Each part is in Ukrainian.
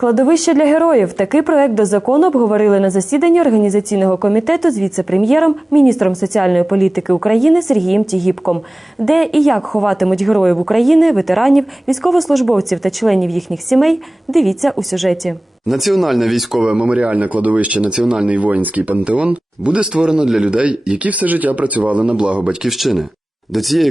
Кладовище для героїв. Такий проект до закону обговорили на засіданні організаційного комітету з віце-прем'єром, міністром соціальної політики України Сергієм Тігіпком. Де і як ховатимуть героїв України, ветеранів, військовослужбовців та членів їхніх сімей. Дивіться у сюжеті. Національне військове меморіальне кладовище Національний воїнський пантеон буде створено для людей, які все життя працювали на благо батьківщини. До цієї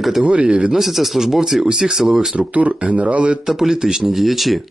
категорії відносяться службовці усіх силових структур, генерали та політичні діячі.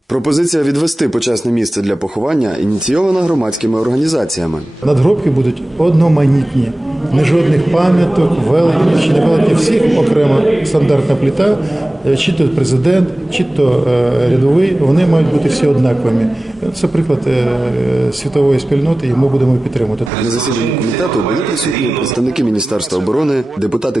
Пропозиція відвести почесне місце для поховання ініційована громадськими організаціями. Надгробки будуть одноманітні, не жодних пам'яток, великих чи не великих, всіх окремо стандартна плита, е, чи то президент, чи то е, рядовий, вони мають бути всі однаковими. Це приклад е, світової спільноти, і ми будемо підтримувати. На засіданні комітету були присутні представники Міністерства оборони, депутати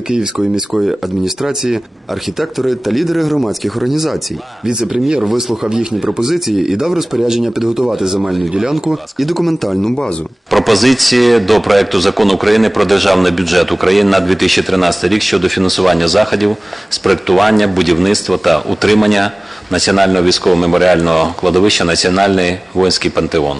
Київської міської адміністрації, архітектори та лідери громадських організацій. Віце-прем'єр вислухав їхні пропозиції і дав розпорядження підготувати земельну ділянку і документальну базу. Пропозиції до проекту закону України про державний бюджет України на 2013 рік щодо фінансування заходів з проектування, будівництва та утримання Національного військово-меморіального кладовища Національний воїнський пантеон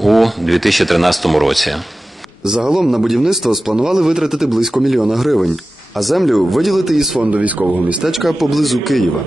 у 2013 році. Загалом на будівництво спланували витратити близько мільйона гривень, а землю виділити із фонду військового містечка поблизу Києва.